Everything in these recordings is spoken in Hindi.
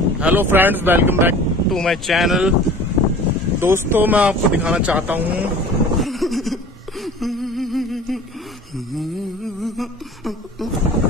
Hello friends welcome back to my channel दोस्तों मैं आपको दिखाना चाहता हूँ।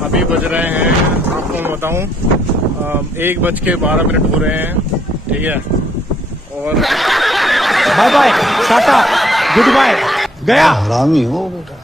अभी बज रहे हैं आपको मैं बताऊँ एक बज के बारह मिनट हो रहे हैं ठीक है? और bye bye tata good bye गया। हरामी हो बेटा।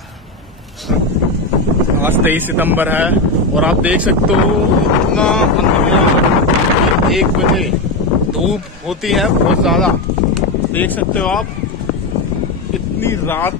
आज तेईस सितंबर है और आप देख सकते हो इतना एक बजे धूप होती है बहुत ज़्यादा। देख सकते हो आप इतनी रात।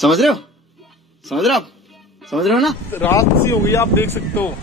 समझ रहे हो? समझ रहे हो आप? समझ रहे हो ना? रात सी हो गई आप देख सकते हो।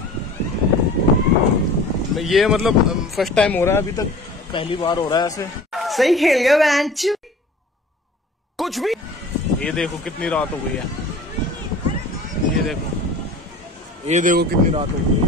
ये मतलब फ़र्स्ट टाइम हो रहा है अभी तक पहली बार हो रहा है ऐसे। सही खेल गया बेंच कुछ भी। ये देखो कितनी रात हो गई है। ये देखो। ये देखो कितनी रात हो गई है।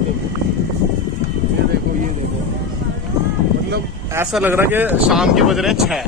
ये देखो ये देखो। मतलब ऐसा लग रहा है कि शाम के बज रहे हैं छह।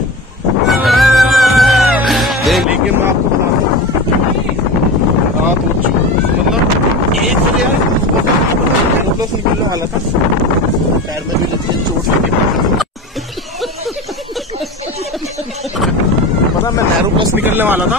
लेकिन मैं आपको हूँ हो। मतलब एक यार निकलने वाला था। पैर में भी लगी है, चोट लगी पता मैं नेहरू क्रॉस निकलने वाला था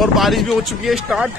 और बारिश भी हो चुकी है स्टार्ट।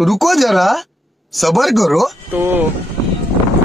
रुको जरा सबर करो। तो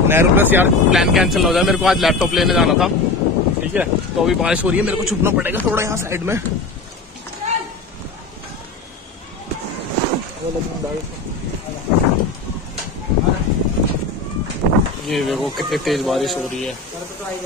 नेहरू प्लस यार प्लान कैंसिल हो जाए, मेरे को आज लैपटॉप लेने जाना था। ठीक है? तो अभी बारिश हो रही है, मेरे को छुपना पड़ेगा थोड़ा यहाँ साइड में। ये देखो कितनी तेज बारिश हो रही है। सब्सक्राइब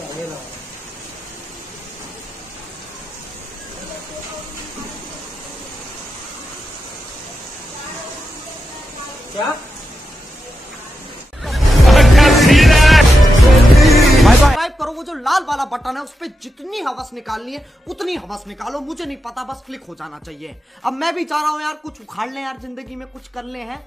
वो जो लाल वाला बटन है, उस पर जितनी हवस निकालनी है, उतनी हवस निकालो। मुझे नहीं पता, बस क्लिक हो जाना चाहिए। अब मैं भी चाह रहा हूँ यार, कुछ उखाड़ लें यार, ज़िंदगी में कुछ कर ले, हैं?